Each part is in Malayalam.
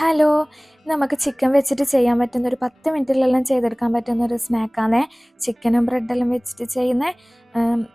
ഹലോ നമുക്ക് ചിക്കൻ വെച്ചിട്ട് ചെയ്യാൻ പറ്റുന്ന ഒരു പത്ത് മിനിറ്റിലെല്ലാം ചെയ്തെടുക്കാൻ പറ്റുന്ന ഒരു സ്നാക്കാണേ. ചിക്കനും ബ്രെഡെല്ലാം വെച്ചിട്ട് ചെയ്യുന്ന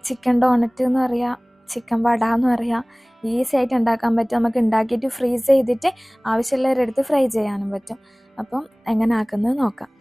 ചിക്കൻ ഡോണറ്റ് എന്ന് പറയാം ചിക്കൻ വട എന്ന് പറയാം ഈസി ആയിട്ട് ഉണ്ടാക്കാൻ പറ്റും. നമുക്ക് ഉണ്ടാക്കിയിട്ട് ഫ്രീസ് ചെയ്തിട്ട് ആവശ്യമുള്ളവരെടുത്ത് ഫ്രൈ ചെയ്യാനും പറ്റും. അപ്പം എങ്ങനെ ആക്കുന്നത് നോക്കാം.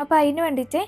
അപ്പം അതിന് വേണ്ടിയിട്ട്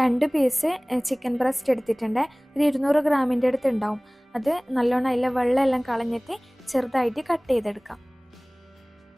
രണ്ട് പീസ് ചിക്കൻ ബ്രസ്റ്റ് എടുത്തിട്ടുണ്ട്. ഒരു ഇരുന്നൂറ് ഗ്രാമിന്റെ അടുത്ത് ഉണ്ടാവും. അത് നല്ലോണം അതിലെ വെള്ളമെല്ലാം കളഞ്ഞിട്ട് ചെറുതായിട്ട് കട്ട് ചെയ്തെടുക്കാം.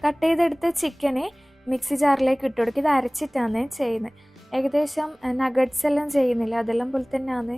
കട്ട് ചെയ്തെടുത്ത ചിക്കനെ മിക്സി ജാറിലേക്ക് ഇട്ട് കൊടുക്കുക. ഇത് അരച്ചിട്ടാണ് ചെയ്യുന്നത്. ഏകദേശം നഗട്സ് എല്ലാം ചെയ്യുന്നില്ല? അതെല്ലാം പോലെ തന്നെയാണ്.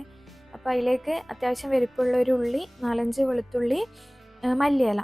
അപ്പോൾ അതിലേക്ക് അത്യാവശ്യം വലിപ്പമുള്ള ഒരു ഉള്ളി നാലഞ്ച് വെളുത്തുള്ളി മല്ലിയില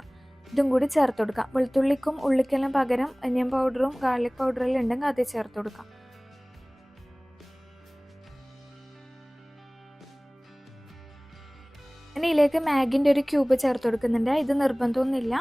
ഇതും കൂടി ചേർത്ത് കൊടുക്കാം വെളുത്തുള്ളിക്കും ഉള്ളിക്കെല്ലാം പകരം അനിയൻ പൗഡറും ഗാർലിക് പൗഡറെല്ലാം ഉണ്ടെങ്കിൽ അത് ചേർത്ത് കൊടുക്കാം ഇനി ഇതിലേക്ക് മാഗിന്റെ ഒരു ക്യൂബ് ചേർത്ത് കൊടുക്കുന്നുണ്ട്. ഇത് നിർബന്ധമൊന്നുമില്ല.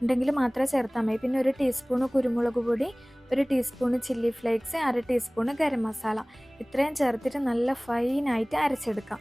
ഉണ്ടെങ്കിൽ മാത്രമേ ചേർത്താൽ മതി. പിന്നെ ഒരു ടീസ്പൂണ് കുരുമുളക് പൊടി ഒരു ടീസ്പൂണ് ചില്ലി ഫ്ലേക്സ് അര ടീസ്പൂണ് ഗരം മസാല ഇത്രയും ചേർത്തിട്ട് നല്ല ഫൈനായിട്ട് അരച്ചെടുക്കാം.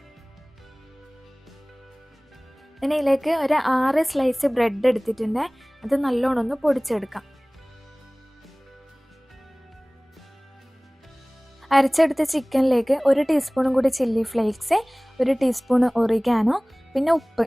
പിന്നെ ഇതിലേക്ക് ഒരു ആറ് സ്ലൈസ് ബ്രെഡ് എടുത്തിട്ടുണ്ട്. അത് നല്ലോണം ഒന്ന് പൊടിച്ചെടുക്കാം. അരച്ചെടുത്ത ചിക്കനിലേക്ക് ഒരു ടീസ്പൂണും കൂടി ചില്ലി ഫ്ലേക്സ് ഒരു ടീസ്പൂൺ ഒറിഗാനോ പിന്നെ ഉപ്പ്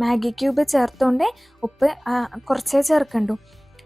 മാഗി ക്യൂബ് ചേർത്തുകൊണ്ട് ഉപ്പ് കുറച്ചേ ചേർക്കണ്ടു.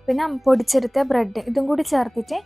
പിന്നെ പൊടിച്ചെടുത്ത ബ്രെഡ് ഇതും കൂടി ചേർത്തിട്ട്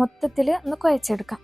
മൊത്തത്തിൽ ഒന്ന് കുഴച്ചെടുക്കാം.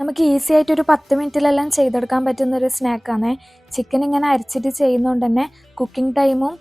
നമുക്ക് ഈസി ആയിട്ട് ഒരു പത്ത് മിനിറ്റിലെല്ലാം ചെയ്തെടുക്കാൻ പറ്റുന്ന ഒരു സ്നാക്കാണ്. ചിക്കൻ ഇങ്ങനെ അരച്ചിട്ട് ചെയ്യുന്നതുകൊണ്ട് തന്നെ കുക്കിംഗ് ടൈമും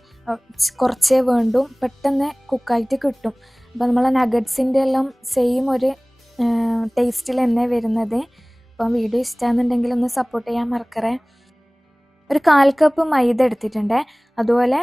കുറച്ചേ വേണ്ടും. പെട്ടെന്ന് കുക്കായിട്ട് കിട്ടും. അപ്പോൾ നമ്മളെ നഗറ്റ്സിന്റെ എല്ലാം സെയിം ഒരു ടേസ്റ്റിൽ തന്നെ വരുന്നത്. അപ്പം വീഡിയോ ഇഷ്ടമാണെന്നുണ്ടെങ്കിൽ ഒന്ന് സപ്പോർട്ട് ചെയ്യാൻ മറക്കറേ. ഒരു കാൽ കപ്പ് മൈദ എടുത്തിട്ടുണ്ട്. അതുപോലെ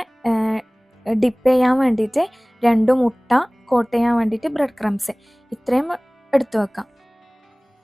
ഡിപ്പ് ചെയ്യാൻ വേണ്ടിയിട്ട് രണ്ട് മുട്ട കോട്ട് ചെയ്യാൻ വേണ്ടിയിട്ട് ബ്രെഡ് ക്രംസ് ഇത്രയും എടുത്തു വെക്കാം.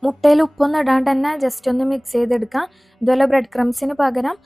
മുട്ടയിൽ ഉപ്പൊന്നും ഇടാണ്ട് തന്നെ ജസ്റ്റ് ഒന്ന് മിക്സ് ചെയ്തെടുക്കാം. അതുപോലെ ബ്രെഡ് ക്രംസിന് പകരം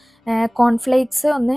കോൺഫ്ലേക്സ് ഒന്ന്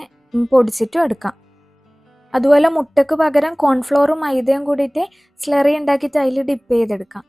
പൊടിച്ചിട്ടും എടുക്കാം. അതുപോലെ മുട്ടയ്ക്ക് പകരം കോൺഫ്ലോറും മൈദയും കൂടിയിട്ട് സ്ലറി ഉണ്ടാക്കിയിട്ട് അതിൽ ഡിപ്പ് ചെയ്തെടുക്കാം.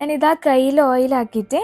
ഞാനിതാ കയ്യിൽ ഓയിലാക്കിയിട്ട്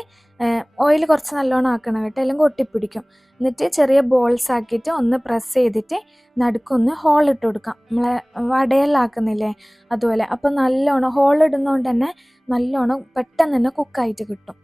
ഓയിൽ കുറച്ച് നല്ലോണം ആക്കണം കേട്ടോ. അല്ലെങ്കിൽ ഒട്ടിപ്പിടിക്കും എന്നിട്ട് ചെറിയ ബോൾസ് ആക്കിയിട്ട് ഒന്ന് പ്രസ് ചെയ്തിട്ട് നടുക്കൊന്ന് ഹോൾ ഇട്ട് കൊടുക്കാം. നമ്മളെ വടയിലാക്കുന്നില്ലേ അതുപോലെ. അപ്പോൾ നല്ലോണം ഹോൾ ഇടുന്നതുകൊണ്ട് തന്നെ നല്ലോണം പെട്ടെന്ന് തന്നെ കുക്കായിട്ട് കിട്ടും.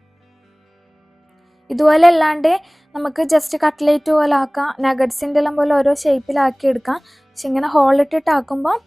ഇതുപോലെ അല്ലാണ്ട് നമുക്ക് ജസ്റ്റ് കട്ട്ലേറ്റ് പോലെ ആക്കാം. നഗറ്റ്സിന്റെ എല്ലാം പോലെ ഓരോ ഷേപ്പിലാക്കി എടുക്കാം. പക്ഷെ ഇങ്ങനെ ഹോൾ ആക്കുമ്പോൾ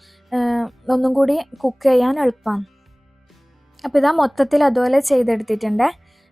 ഒന്നും കൂടി കുക്ക് ചെയ്യാൻ എളുപ്പമാണ് അപ്പോൾ ഇതാ മൊത്തത്തിൽ അതുപോലെ ചെയ്തെടുത്തിട്ടുണ്ട്.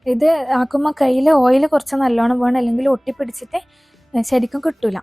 ഇത് ആക്കുമ്പോൾ കയ്യിൽ ഓയിൽ കുറച്ച് നല്ലോണം വേണം അല്ലെങ്കിൽ ഒട്ടിപ്പിടിച്ചിട്ട് ശരിക്കും കിട്ടൂല.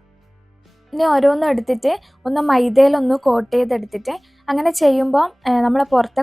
ഇനി ഓരോന്നും എടുത്തിട്ട് ഒന്ന് മൈദയിലൊന്ന് കോട്ട് ചെയ്തെടുത്തിട്ട് അങ്ങനെ ചെയ്യുമ്പോൾ നമ്മളെ പുറത്തെ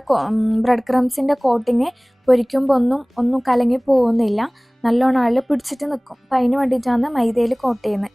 ബ്രെഡ് ക്രംസിന്റെ കോട്ടിങ് പൊരിക്കുമ്പോൾ ഒന്നും ഒന്നും കലങ്ങി പോകുന്നില്ല. നല്ലോണം ആളിൽ പിടിച്ചിട്ട് നിൽക്കും അപ്പം അതിന് വേണ്ടിയിട്ടാണ് മൈദയിൽ കോട്ട് ചെയ്യുന്നത്.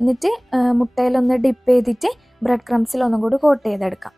എന്നിട്ട് മുട്ടയിലൊന്ന് ഡിപ്പ് ചെയ്തിട്ട് ബ്രെഡ് ക്രംസിൽ ഒന്നും കൂടി കോട്ട് ചെയ്തെടുക്കാം.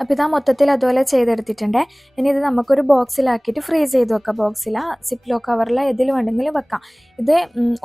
അപ്പോൾ ഇതാ മൊത്തത്തിൽ അതുപോലെ ചെയ്തെടുത്തിട്ടുണ്ട്. ഇനി ഇത് നമുക്കൊരു ബോക്സിലാക്കിയിട്ട് ഫ്രീസ് ചെയ്ത് വെക്കാം. ബോക്സിൽ സിപ്ലോ കവറിൽ ഏതിൽ വേണമെങ്കിലും വെക്കാം. ഇത്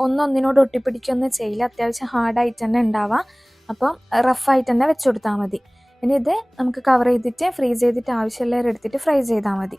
ഒന്നൊന്നിനോട് ഒട്ടിപ്പിടിക്കൊന്നും ചെയ്യില്ല. അത്യാവശ്യം ഹാർഡായിട്ട് തന്നെ ഉണ്ടാവാം. അപ്പം റഫായിട്ട് തന്നെ വെച്ച് കൊടുത്താൽ മതി. ഇനി ഇത് നമുക്ക് കവർ ചെയ്തിട്ട് ഫ്രീസ് ചെയ്തിട്ട് ആവശ്യമുള്ളവർ എടുത്തിട്ട് ഫ്രൈ ചെയ്താൽ മതി.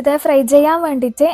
ഇത് ഫ്രൈ ചെയ്യാൻ വേണ്ടിയിട്ട്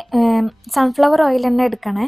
സൺഫ്ലവർ ഓയിൽ തന്നെ എടുക്കണേ.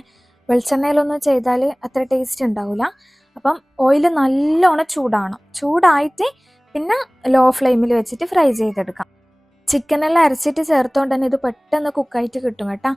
വെളിച്ചെണ്ണയിലൊന്നും ചെയ്താൽ അത്ര ടേസ്റ്റ് ഉണ്ടാവില്ല അപ്പം ഓയിൽ നല്ലോണം ചൂടാണ് ചൂടായിട്ട് പിന്നെ ലോ ഫ്ലെയിമിൽ വെച്ചിട്ട് ഫ്രൈ ചെയ്തെടുക്കാം. ചിക്കനെല്ലാം അരച്ചിട്ട് ചേർത്തുകൊണ്ട് തന്നെ ഇത് പെട്ടെന്ന് കുക്കായിട്ട് കിട്ടും കേട്ടോ.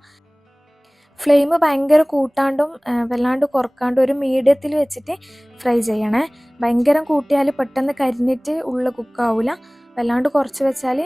ഫ്ലെയിം ഭയങ്കര കൂട്ടാണ്ടും വല്ലാണ്ട് കുറക്കാണ്ടും ഒരു മീഡിയത്തിൽ വെച്ചിട്ട് ഫ്രൈ ചെയ്യണേ. ഭയങ്കര കൂട്ടിയാൽ പെട്ടെന്ന് കരിഞ്ഞിട്ട് ഉള്ളിൽ കുക്കാവില്ല വല്ലാണ്ട് കുറച്ച് വെച്ചാൽ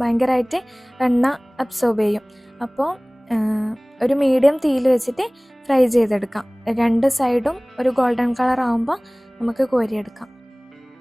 ഭയങ്കരമായിട്ട് എണ്ണ അബ്സോർബ് ചെയ്യും. അപ്പോൾ ഒരു മീഡിയം തീയിൽ വെച്ചിട്ട് ഫ്രൈ ചെയ്തെടുക്കാം. രണ്ട് സൈഡും ഒരു ഗോൾഡൻ കളർ ആകുമ്പോൾ നമുക്ക് കോരിയെടുക്കാം.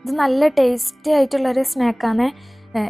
ഇത് നല്ല ടേസ്റ്റി ആയിട്ടുള്ളൊരു സ്നാക്കാണ്.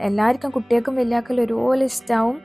എല്ലാവർക്കും കുട്ടികൾക്കും വലിയാക്കും ഒരുപോലെ ഇഷ്ടമാവും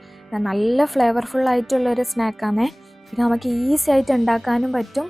നല്ല ഫ്ലേവർഫുൾ ആയിട്ടുള്ളൊരു സ്നാക്കാണ്. പിന്നെ നമുക്ക് ഈസി ആയിട്ട് ഉണ്ടാക്കാനും പറ്റും.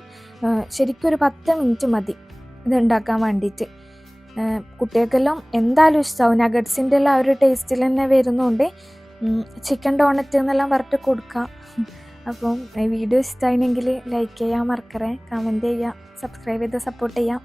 ശരിക്കും ഒരു പത്ത് മിനിറ്റ് മതി ഇത് ഉണ്ടാക്കാൻ വേണ്ടിയിട്ട്. കുട്ടികൾക്കെല്ലാം എന്തായാലും ഇഷ്ടമാവും നഗറ്റ്സിന്റെ എല്ലാം ആ ഒരു ടേസ്റ്റിൽ തന്നെ വരുന്നതുകൊണ്ട് ചിക്കൻ ഡോണറ്റ് എന്നെല്ലാം പറഞ്ഞിട്ട് കൊടുക്കാം. അപ്പം ഈ വീഡിയോ ഇഷ്ടമായിരുന്നെങ്കിൽ ലൈക്ക് ചെയ്യാൻ മറക്കറേ കമന്റ് ചെയ്യുക സബ്സ്ക്രൈബ് ചെയ്ത് സപ്പോർട്ട് ചെയ്യാം.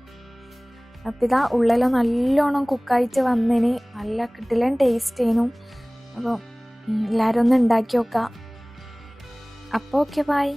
അപ്പം ഇതാ ഉള്ളെല്ലാം നല്ലോണം കുക്കായിട്ട് വന്നിന്. നല്ല കിട്ടില്ല ടേസ്റ്റ് ചെയ്യണം അപ്പോൾ എല്ലാവരും ഒന്ന് ഉണ്ടാക്കി നോക്കാം. അപ്പോൾ ഓക്കെ ബൈ